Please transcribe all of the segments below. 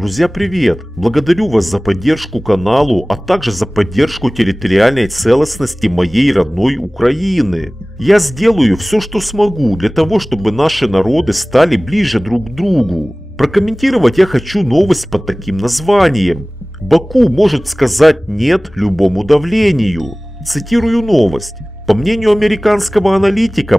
Друзья, привет! Благодарю вас за поддержку каналу, а также за поддержку территориальной целостности моей родной Украины. Я сделаю все, что смогу для того, чтобы наши народы стали ближе друг к другу. Прокомментировать я хочу новость под таким названием. Баку может сказать «нет» любому давлению. Цитирую новость. По мнению американского аналитика,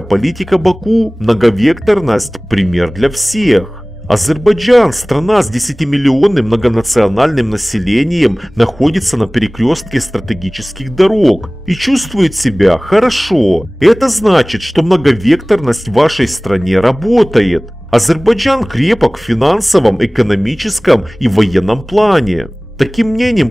политика Баку – многовекторность – пример для всех. Азербайджан, страна с 10-миллионным многонациональным населением, находится на перекрестке стратегических дорог и чувствует себя хорошо. Это значит, что многовекторность в вашей стране работает. Азербайджан крепок в финансовом, экономическом и военном плане. Таким мнением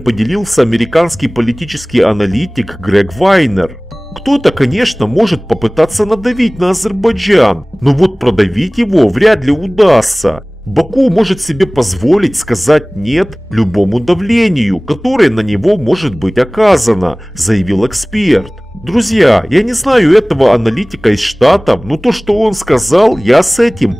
поделился американский политический аналитик Грег Вайнер. Кто-то, конечно, может попытаться надавить на Азербайджан, но вот продавить его вряд ли удастся. Баку может себе позволить сказать «нет» любому давлению, которое на него может быть оказано, заявил эксперт. Друзья, я не знаю этого аналитика из Штатов, но то, что он сказал, я с этим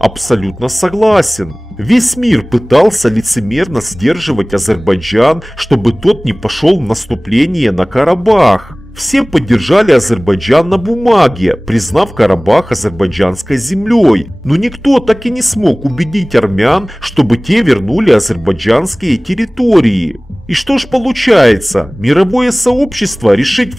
абсолютно согласен. Весь мир пытался лицемерно сдерживать Азербайджан, чтобы тот не пошел в наступление на Карабах. Все поддержали Азербайджан на бумаге, признав Карабах азербайджанской землей, но никто так и не смог убедить армян, чтобы те вернули азербайджанские территории. И что ж получается, мировое сообщество решить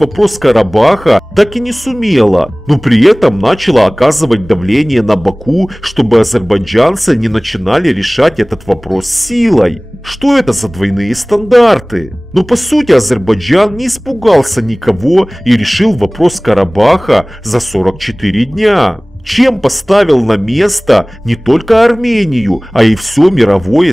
вопрос Карабаха так и не сумело, но при этом начало оказывать давление на Баку, чтобы азербайджанцы не начинали решать этот вопрос силой. Что это за двойные стандарты? Но по сути Азербайджан не испугался никого и решил вопрос Карабаха за 44 дня чем поставил на место не только Армению, а и все мировое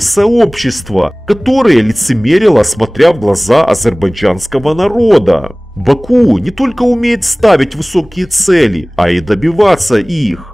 сообщество, которое лицемерило, смотря в глаза азербайджанского народа. Баку не только умеет ставить высокие цели, а и добиваться их.